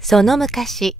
その昔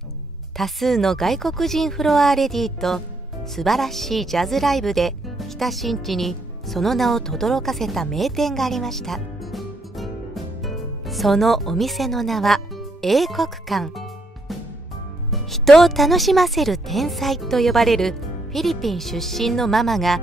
多数の外国人フロアレディと素晴らしいジャズライブで北新地にその名を轟かせた名店がありました。そのお店の名は英国館。人を楽しませる天才と呼ばれるフィリピン出身のママが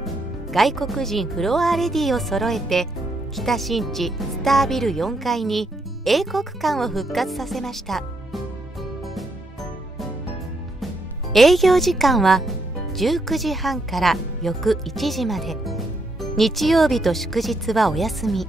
外国人フロアレディを揃えて北新地スタービル4階に英国館を復活させました。営業時間は19時半から翌1時まで。日曜日と祝日はお休み。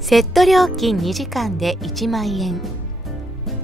セット料金2時間で1万円。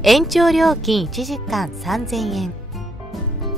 延長料金1時間3000円。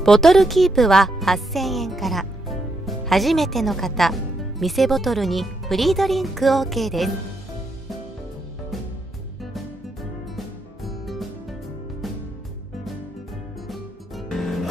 ボトルキープは8000円から。初めての方店ボトルにフリードリンク OK です。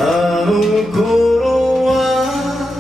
あの頃は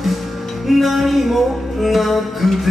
何もなくて。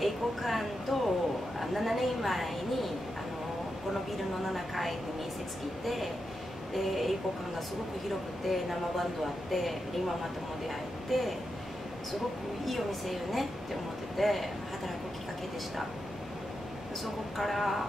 英語館と7年前にあのこのビルの7階に面接来てで英語館がすごく広くて生バンドあってリママとも出会えてすごくいいお店よねって思ってて働くきっかけでした。そこから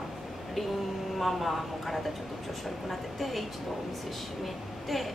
リンママも体ちょっと調子悪くなってて一度お店閉めて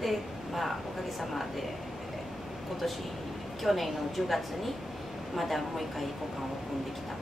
でまあおかげさまで今年去年の10月にまだもう一回交換を組んできた。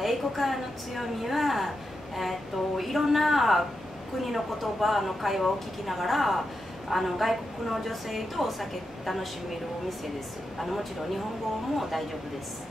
英語化の強みは、えー、っといろんな国の言葉の会話を聞きながらあの外国の女性とお酒楽しめるお店です。あのもちろん日本語も大丈夫です、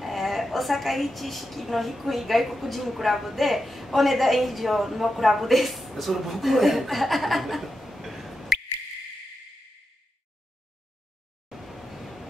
えー、大阪知識の低い外国人クラブでお値段以上のクラブです。それ僕のやんか。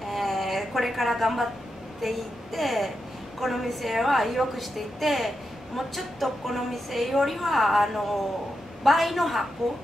えー、これから頑張っていってこの店は良くしていてもうちょっとこの店よりはあの倍の箱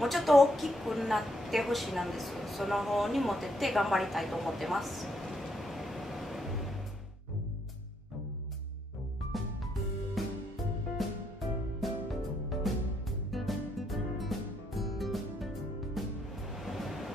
もうちょっと大きくなってほしいなんですその方に持ってって頑張りたいと思ってます。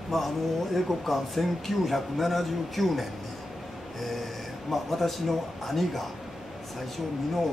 まあ、あの英国館1979年に、えーまあ、私の兄が最初箕面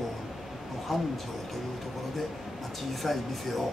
の繁盛というところで、まあ、小さい店を、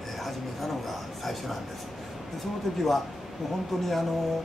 始めたのが最初なんです。でその時はもう本当にあの、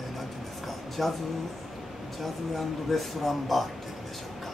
えー、ていうんですかジャズジャズレストランバーっていうんでしょうか、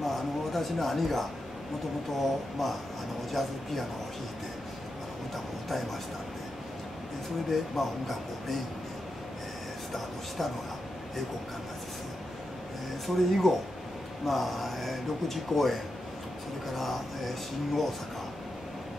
まあ、あの私の兄がもともとジャズピアノを弾いてあの歌も歌いましたんで。でそれで、まあ、音楽をメインに、えー、スタートしたのが英国館なんです、えー、それ以後まあ、6時公演。それから、えー、新大阪。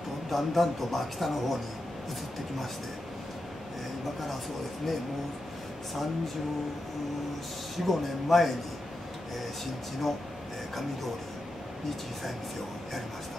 とだんだんと、まあ、北の方に移ってきまして、えー、今からそうですね。もう345年前に、えー、新地の、えー、上通りに小さい店をやりました、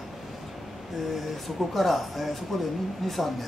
えー、そこから、えー、そこで23年、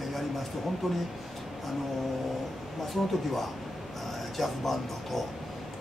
えー、やりますと本当に、あのまあ、その時はジャズバンドと、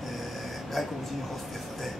えー外国人ホステスで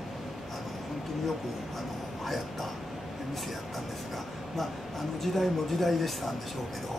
あの本当によくあの流行った店やったんですが、まあ、あの時代も時代でしたんでしょうけど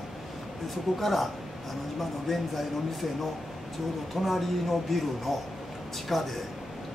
でそこからあの今の現在の店のちょうど隣のビルの地下で、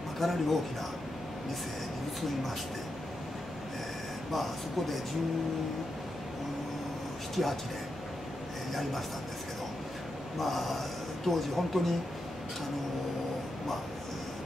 まあ、かなり大きな店に移りまして、えー、まあそこで1718年、やりましたんですけどまあ当時本当にあのまあ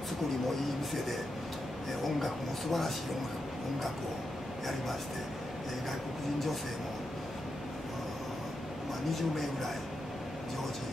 作りもいい店で、え音楽も素晴らしい音楽音楽をやりまして、え外国人女性も、まあ、20名ぐらい常時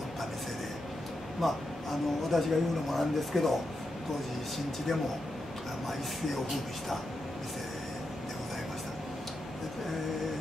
おった店で、まあ、あの私が言うのもなんですけど当時新地でも、まあ、一世を風靡した店でございました。え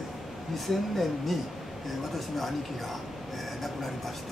ー、2000年に、え私の兄貴が、え亡くなりまして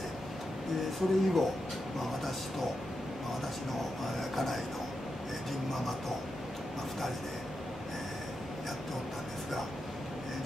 でそれ以後、まあ、私と私の家内のリンママと、まあ、2人で、え、やっておったんですが、えー、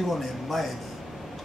1415年前に、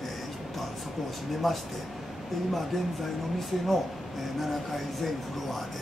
えー、一旦そこを閉めましてで今現在の店の、えー、7階全フロアで、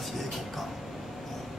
新しい英国館を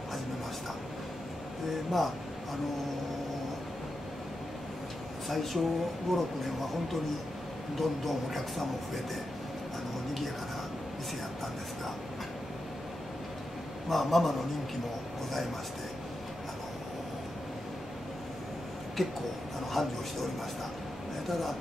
始めました。でまああのー、最初56年は本当にどんどんお客さんも増えての賑やかな店やったんですがまあママの人気もございましてあの結構あの繁盛しておりました、えただ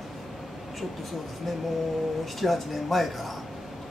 ちょっとそうですねもう78年前から、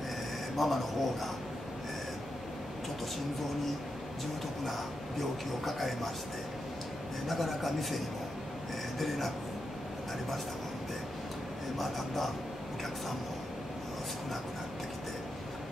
えー、ママの方が、えー、ちょっと心臓に重篤な病気を抱えましてなかなか店にも、えー、出れなくなりましたもんで、えまあだんだんお客さんも少なくなってきて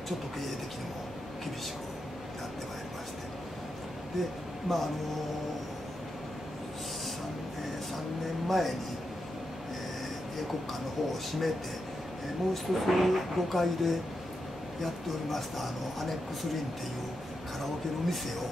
ちょっと経営的にも厳しくなってまいりまして。でまああの 3, 3年前に、えー、英国館の方を閉めて、え、もう一つ5階でやっておりましたあのアネックスリンっていうカラオケの店を、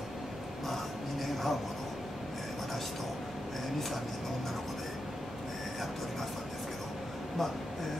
まあ、2年半ほど、えー、私と、えー、23人の女の子で、えー、やっておりましたんですけど、まあ、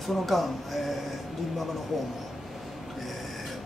その間、えー、リンママの方も、えー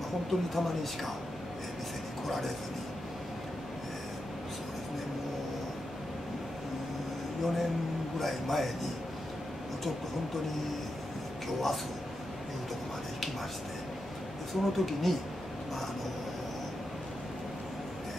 まあ、本当にたまにしか、えー、店に来られずに、えー、そうですねもう、4年ぐらい前にもうちょっと本当に今日明日いうとこまで行きましてその時にまああのえ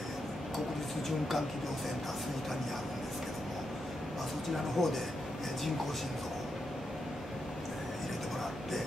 ー、国立循環器病センター吹田にあるんですけども、まあ、そちらの方で、人工心臓を、えー、入れてもらって、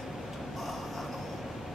まあ、あの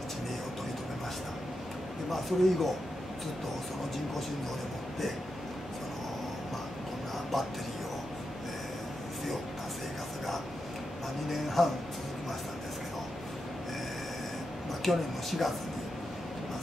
一命を取り留めました。で、まあ、それ以後ずっとその人工心臓でもってその、まあ、こんなバッテリーを、えー、背負った生活が、まあ、2年半続きましたんですけど、えーまあ、去年の4月に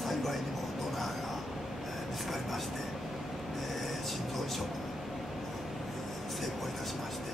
幸いにもドナーが、え、見つかりまして、え、心臓移植成功いたしまして、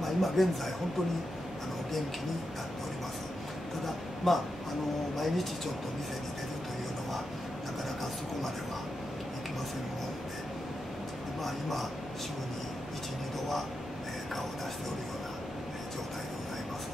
まあ、今現在本当にあの元気になっております。ただまああの毎日ちょっと店に出るというのはなかなかそこまではいきませんもんでで、まあ、今週に12度は、えー、顔を出しておるような、えー、状態でございます。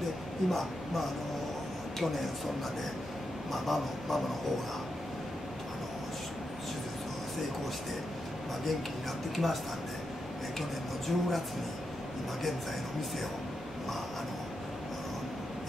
で今、まあ、あの去年そんなでまあ、ママママの方があの手術を成功して、まあ、元気になってきましたんで、え去年の10月に今現在の店を、まあ、あの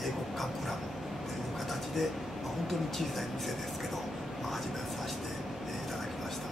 英国館クラブという形で、まあ、本当に小さい店ですけど、まあ、始めさせていただきました。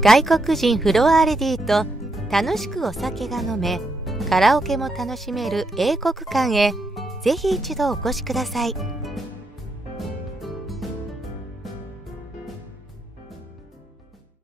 外国人フロアレディと楽しくお酒が飲めカラオケも楽しめる英国館へぜひ一度お越しください。